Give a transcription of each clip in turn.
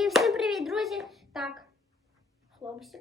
І всім привіт, друзі! Так, хлопчик.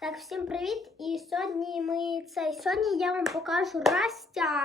Так, всім привіт! І сьогодні ми цей сьогодні я вам покажу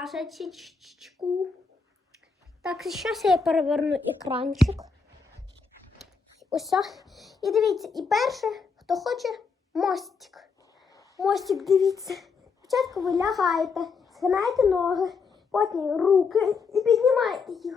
розтяжечку. Так, зараз я переверну екранчик. О. І дивіться, і перше, хто хоче, мостик. Мостик, дивіться. Спочатку ви лягаєте, згинаєте ноги, потім руки і піднімаєте їх.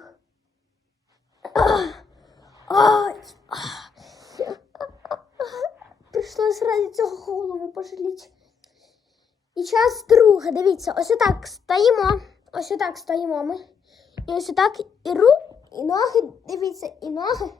Ради цього голову пожаліти. І час друге. Дивіться, ось отак стоїмо. Ось отак стоїмо ми. І ось отак і рук, і ноги, дивіться, і ноги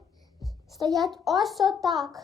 стоять ось отак.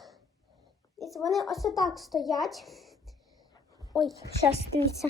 Дивіться, вони ось отак стоять. Ой, зараз дивіться.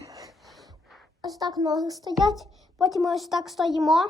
Ось так ноги стоять. Потім ми ось так стоїмо.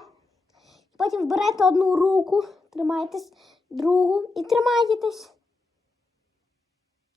Потім берете одну руку, тримаєтесь, другу і тримаєтесь.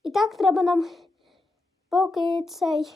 І так треба нам поки цей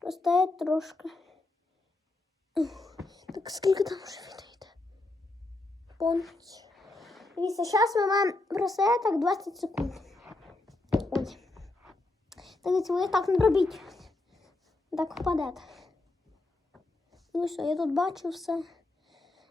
росте трошки. Так скільки там вже відійде? Понч. Дивіться, зараз ми маємо росте так 20 секунд. Ой. Дивіться, ви так не робіть. Так впадете. Ну що, я тут бачу все.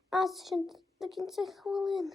А, це ще до кінця хвилин.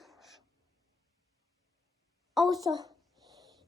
А ось.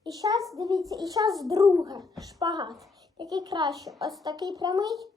І зараз, дивіться, і зараз друге шпагат. Який краще? Ось такий прямий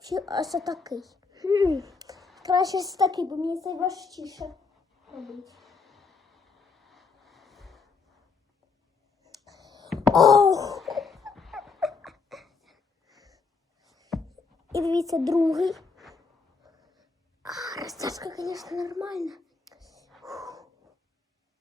чи ось такий? Краще ось такий, бо мені це важчіше робити. Ох! І дивіться, другий. А, растяжка, конечно, нормальна.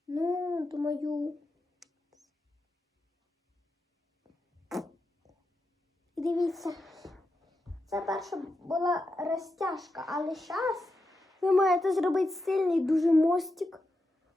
Ну, думаю. Дивіться, це перша була розтяжка, але зараз ви маєте зробити сильний дуже мостик.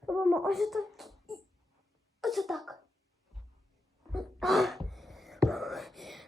Робимо ось так. Ось так.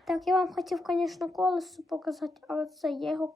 Так, я вам хотів, звісно, колесо показати, але це я його.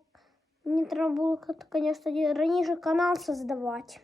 Мені треба було, звісно, раніше канал создавати.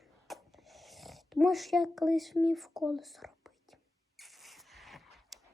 Тому що я колись вмів колесо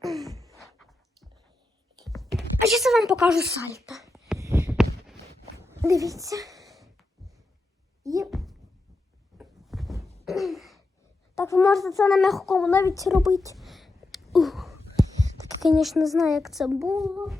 робити. А зараз я вам покажу сальто. Дивіться. Є. Так, ви можете це на м'якому навіть робити. Ух. Так, я, звісно, знаю, як це було.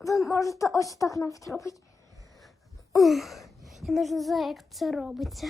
Ви можете ось так навіть робити. Ух, Я навіть не знаю, як це робиться.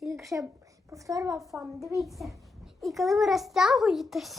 Стільки ще повторював вам, дивіться. І коли ви розтягуєтесь,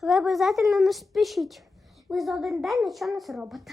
то ви обов'язково не спішіть. Ви за один день нічого не зробите.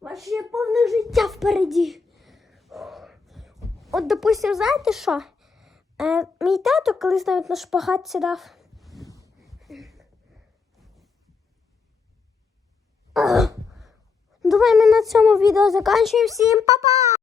Ваше є повне життя впереді. От, допустим, знаєте що? Е, мій тато колись навіть на шпагат сідав. Думаю, ми на цьому відео закінчуємо. Всім па-па!